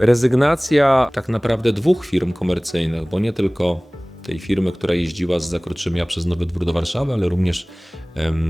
Rezygnacja tak naprawdę dwóch firm komercyjnych, bo nie tylko tej firmy, która jeździła z Zakroczymia przez Nowy Dwór do Warszawy, ale również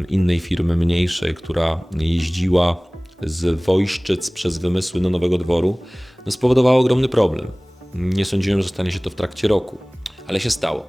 innej firmy mniejszej, która jeździła z Wojszczyc przez Wymysły do Nowego Dworu, no ogromny problem. Nie sądziłem, że stanie się to w trakcie roku, ale się stało.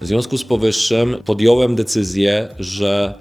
W związku z powyższym podjąłem decyzję, że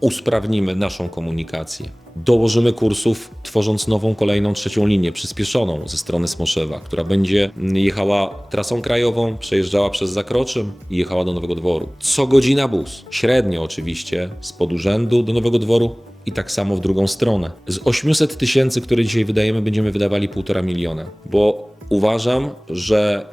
usprawnimy naszą komunikację. Dołożymy kursów, tworząc nową, kolejną, trzecią linię, przyspieszoną ze strony Smoszewa, która będzie jechała trasą krajową, przejeżdżała przez Zakroczym i jechała do Nowego Dworu. Co godzina bus, średnio oczywiście, z podurzędu do Nowego Dworu i tak samo w drugą stronę. Z 800 tysięcy, które dzisiaj wydajemy, będziemy wydawali 1,5 miliona, bo uważam, że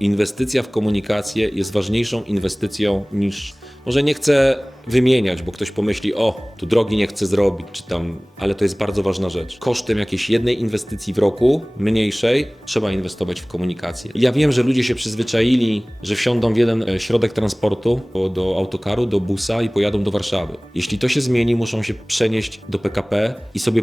inwestycja w komunikację jest ważniejszą inwestycją niż. Może nie chcę wymieniać, bo ktoś pomyśli, o, tu drogi nie chcę zrobić, czy tam, ale to jest bardzo ważna rzecz. Kosztem jakiejś jednej inwestycji w roku, mniejszej, trzeba inwestować w komunikację. Ja wiem, że ludzie się przyzwyczaili, że wsiądą w jeden e, środek transportu, do autokaru, do busa i pojadą do Warszawy. Jeśli to się zmieni, muszą się przenieść do PKP i sobie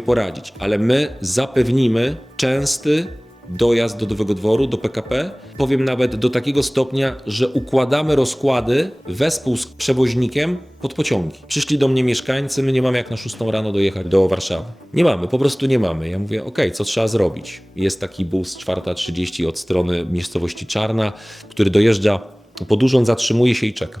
poradzić, ale my zapewnimy częsty dojazd do Nowego Dworu, do PKP. Powiem nawet do takiego stopnia, że układamy rozkłady wespół z przewoźnikiem pod pociągi. Przyszli do mnie mieszkańcy, my nie mamy jak na 6 rano dojechać do Warszawy. Nie mamy, po prostu nie mamy. Ja mówię, ok, co trzeba zrobić? Jest taki bus 4.30 od strony miejscowości Czarna, który dojeżdża pod urząd zatrzymuje się i czeka,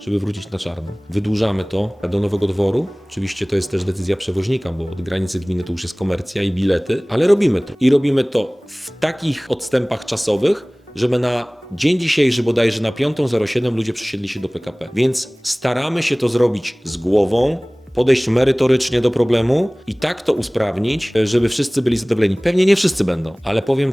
żeby wrócić na czarno. Wydłużamy to do Nowego Dworu. Oczywiście to jest też decyzja przewoźnika, bo od granicy gminy to już jest komercja i bilety, ale robimy to. I robimy to w takich odstępach czasowych, żeby na dzień dzisiejszy bodajże na 5.07 ludzie przesiedli się do PKP. Więc staramy się to zrobić z głową, podejść merytorycznie do problemu i tak to usprawnić, żeby wszyscy byli zadowoleni. Pewnie nie wszyscy będą, ale powiem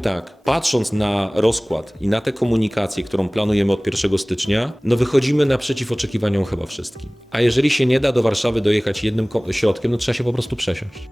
tak, patrząc na rozkład i na tę komunikację, którą planujemy od 1 stycznia, no wychodzimy naprzeciw oczekiwaniom chyba wszystkim. A jeżeli się nie da do Warszawy dojechać jednym środkiem, no trzeba się po prostu przesiąść.